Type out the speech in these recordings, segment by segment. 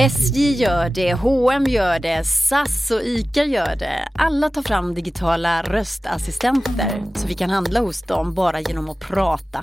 SJ gör det, H&M gör det, SAS och ICA gör det. Alla tar fram digitala röstassistenter så vi kan handla hos dem bara genom att prata.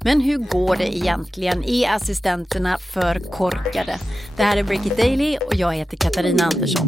Men hur går det egentligen? Är assistenterna för korkade? Det här är Break It Daily och jag heter Katarina Andersson.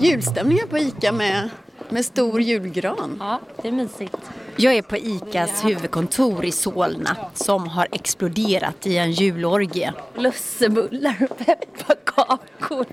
Julstämningar på ICA med, med stor julgran. Ja, det är mysigt. Jag är på ICAs huvudkontor i Solna som har exploderat i en julorgie. Lussebullar och pepparkakor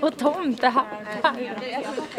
och tomtehattar.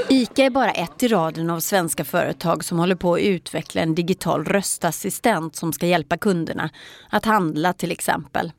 ICA är bara ett i raden av svenska företag som håller på att utveckla en digital röstassistent som ska hjälpa kunderna att handla till exempel.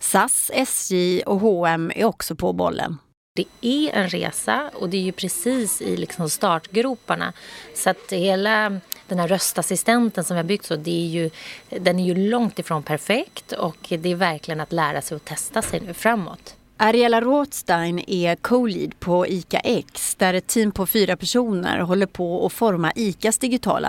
SAS, SJ och H&M är också på bollen. Det är en resa och det är ju precis i liksom startgroparna. Så att hela den här röstassistenten som vi har byggt så, det är ju, den är ju långt ifrån perfekt och det är verkligen att lära sig och testa sig nu framåt. Ariella Rothstein är co-lead på ICA X där ett team på fyra personer håller på att forma ICAs digitala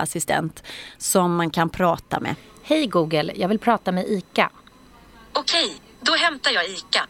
assistent som man kan prata med. Hej Google, jag vill prata med ICA. Okej, då hämtar jag ICA.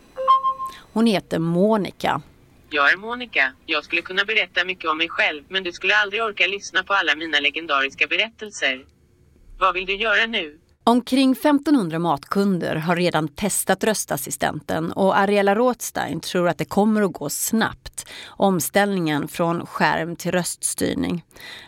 Hon heter Monica. Jag är Monica. Jag skulle kunna berätta mycket om mig själv, men du skulle aldrig orka lyssna på alla mina legendariska berättelser. Vad vill du göra nu? Omkring 1500 matkunder har redan testat röstassistenten och Ariella Rothstein tror att det kommer att gå snabbt. Omställningen från skärm till röststyrning.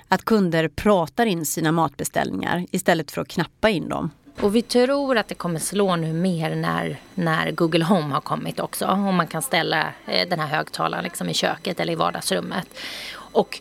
Att kunder pratar in sina matbeställningar istället för att knappa in dem. Och vi tror att det kommer slå nu mer när, när Google Home har kommit också. Och man kan ställa eh, den här högtalaren liksom i köket eller i vardagsrummet. Och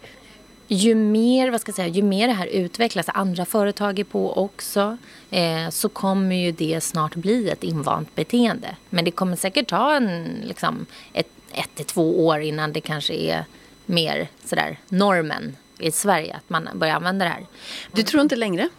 ju mer, vad ska jag säga, ju mer det här utvecklas, andra företag är på också, eh, så kommer ju det snart bli ett invant beteende. Men det kommer säkert ta en, liksom, ett, ett till två år innan det kanske är mer sådär normen i Sverige att man börjar använda det här. Du tror inte längre?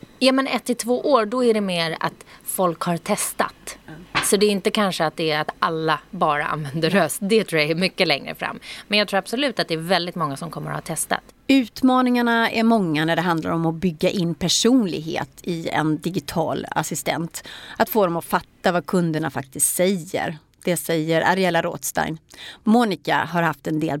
Ja men ett till två år då är det mer att folk har testat. Så det är inte kanske att det är att alla bara använder röst. Det tror jag är mycket längre fram. Men jag tror absolut att det är väldigt många som kommer att ha testat. Utmaningarna är många när det handlar om att bygga in personlighet i en digital assistent. Att få dem att fatta vad kunderna faktiskt säger. Det säger Ariella Rothstein. Monica har haft en del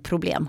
problem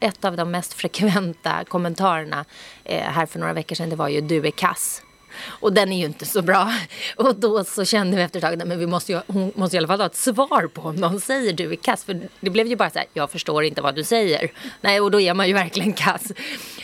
ett av de mest frekventa kommentarerna eh, här för några veckor sedan det var ju du är kass. Och den är ju inte så bra. Och då så kände vi efter ett tag, men vi måste ju, hon måste i alla fall ha ett svar på om någon säger du är kass. För det blev ju bara så här, jag förstår inte vad du säger. Nej, och då är man ju verkligen kass.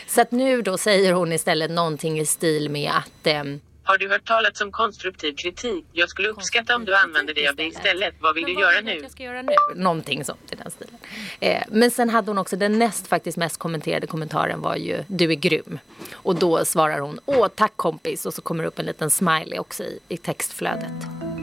Så att nu då säger hon istället någonting i stil med att eh, har du hört talas om konstruktiv kritik? Jag skulle uppskatta om du använder dig av det istället. Vad vill Men du göra nu? Jag ska göra nu? Någonting sånt i den stilen. Eh, men sen hade hon också den näst faktiskt mest kommenterade kommentaren var ju du är grym. Och då svarar hon åh tack kompis och så kommer det upp en liten smiley också i, i textflödet.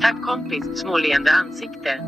Tack kompis, småleende ansikte.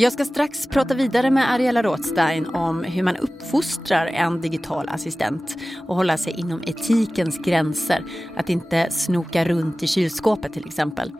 Jag ska strax prata vidare med Ariella Rothstein om hur man uppfostrar en digital assistent och hålla sig inom etikens gränser. Att inte snoka runt i kylskåpet till exempel.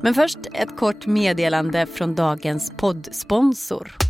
Men först ett kort meddelande från dagens poddsponsor.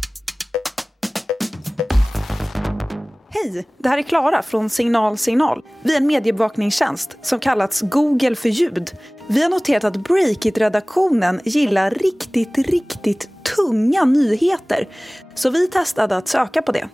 Hej, det här är Klara från Signal Signal. Vi är en mediebevakningstjänst som kallats Google för ljud. Vi har noterat att Breakit-redaktionen gillar riktigt, riktigt tunga nyheter. Så vi testade att söka på det.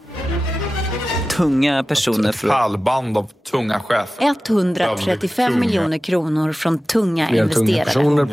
Tunga personer från... pallband av tunga chefer. 135 miljoner kronor från tunga investerare. Tunga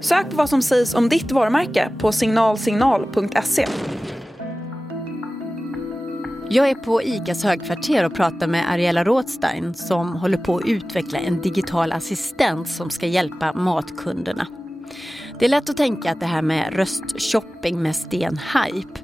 Sök vad som sägs om ditt varumärke på signalsignal.se. Jag är på ICAs högkvarter och pratar med Ariella Rothstein som håller på att utveckla en digital assistent som ska hjälpa matkunderna. Det är lätt att tänka att det här med röstshopping mest är en hype.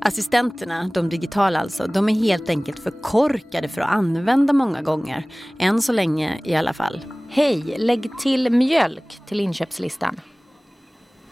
Assistenterna, de digitala alltså, de är helt enkelt för korkade för att använda många gånger. Än så länge i alla fall. Hej, lägg till mjölk till inköpslistan.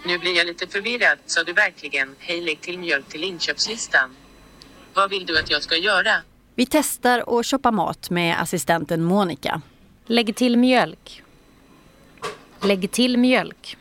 Nu blir jag lite förvirrad. Sa du verkligen hej lägg till mjölk till inköpslistan? Vad vill du att jag ska göra? Vi testar att shoppa mat med assistenten Monica. Lägg till mjölk. Lägg till mjölk.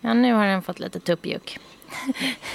Ja, nu har den fått lite tuppjuck.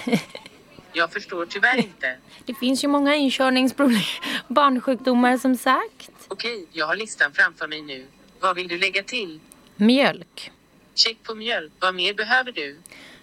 Jag förstår tyvärr inte. Det finns ju många inkörningsproblem. Barnsjukdomar som sagt. Okej, jag har listan framför mig nu. Vad vill du lägga till? Mjölk, Check på mjölk. Vad mer behöver du?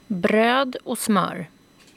bröd och smör.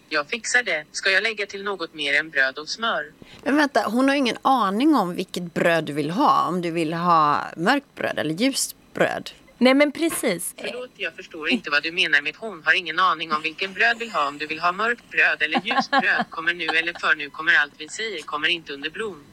Jag fixar det. Ska jag lägga till något mer än bröd och smör? Men vänta, hon har ingen aning om vilket bröd du vill ha. Om du vill ha mörkt bröd eller ljust bröd. Nej men precis. Förlåt, jag förstår inte vad du menar med hon har ingen aning om vilken bröd vill ha. Om du vill ha mörkt bröd eller ljust bröd kommer nu eller för nu kommer allt vi säger kommer inte under blom.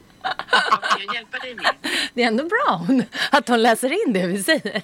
Vad kan jag hjälpa dig med? Det är ändå bra hon, att hon läser in det vi säger.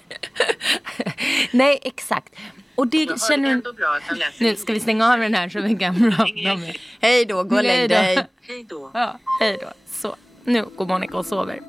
Nej, exakt. Och det känner det hon... ändå bra att han läser Nu ska vi stänga av den här så vi kan prata mer. Hej då, gå och lägg dig. Hej då. Ja, hej då. Så, nu går Monica och sover.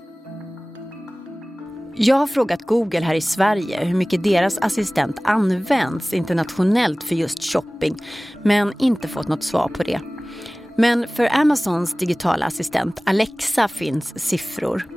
Jag har frågat Google här i Sverige hur mycket deras assistent används internationellt för just shopping, men inte fått något svar på det. Men för Amazons digitala assistent Alexa finns siffror.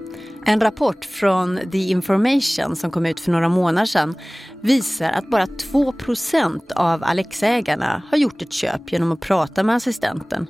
En rapport från The Information som kom ut för några månader sedan visar att bara 2% av Alexa-ägarna har gjort ett köp genom att prata med assistenten.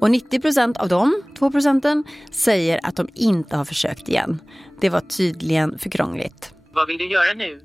Och 90% av de 2 procenten säger att de inte har försökt igen. Det var tydligen för krångligt. Vad vill du göra nu?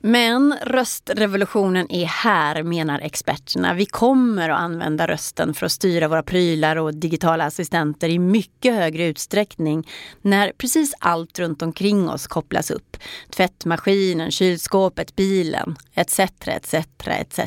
Men röstrevolutionen är här, menar experterna. Vi kommer att använda rösten för att styra våra prylar och digitala assistenter i mycket högre utsträckning när precis allt runt omkring oss kopplas upp. Tvättmaskinen, kylskåpet, bilen, etc, etc, etc.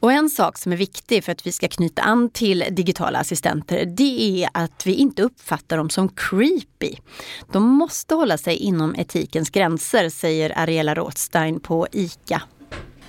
Och en sak som är viktig för att vi ska knyta an till digitala assistenter det är att vi inte uppfattar dem som creepy. De måste hålla sig inom etikens gränser, säger Ariela Rothstein på ICA.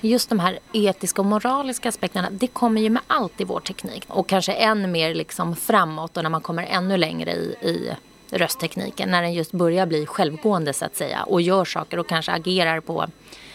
Just de här etiska och moraliska aspekterna, det kommer ju med allt i vår teknik. Och kanske än mer liksom framåt och när man kommer ännu längre i, i rösttekniken. När den just börjar bli självgående så att säga och gör saker och kanske agerar på,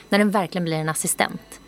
när den verkligen blir en assistent.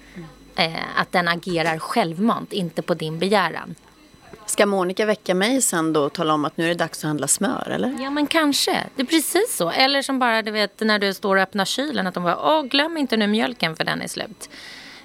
Eh, att den agerar självmant, inte på din begäran. Ska Monica väcka mig sen då och tala om att nu är det dags att handla smör, eller? Ja men kanske, det är precis så. Eller som bara du vet när du står och öppnar kylen att de bara, åh glöm inte nu mjölken för den är slut.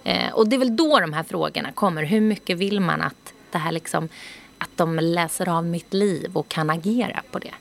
Eh, och det är väl då de här frågorna kommer. Hur mycket vill man att det här liksom, att de läser av mitt liv och kan agera på det.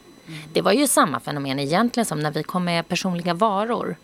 Det var ju samma fenomen egentligen som när vi kom med personliga varor.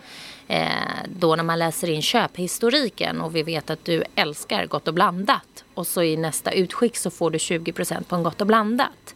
Eh, då när man läser in köphistoriken och vi vet att du älskar Gott och blandat och så i nästa utskick så får du 20% på en Gott och blandat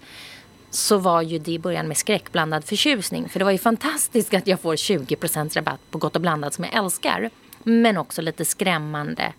så var ju det i början med skräckblandad förtjusning. För det var ju fantastiskt att jag får 20% rabatt på Gott och blandat som jag älskar. Men också lite skrämmande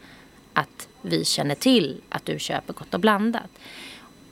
att vi känner till att du köper Gott och blandat.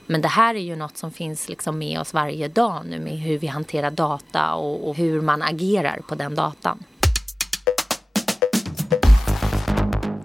Men det här är ju något som finns liksom med oss varje dag nu med hur vi hanterar data och, och hur man agerar på den datan.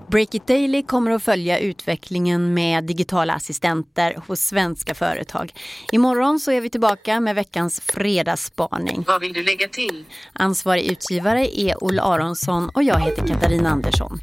Break It Daily kommer att följa utvecklingen med digitala assistenter hos svenska företag. Imorgon så är vi tillbaka med veckans fredagsspaning. Vad vill du lägga till? Ansvarig utgivare är Olle Aronsson och jag heter Katarina Andersson.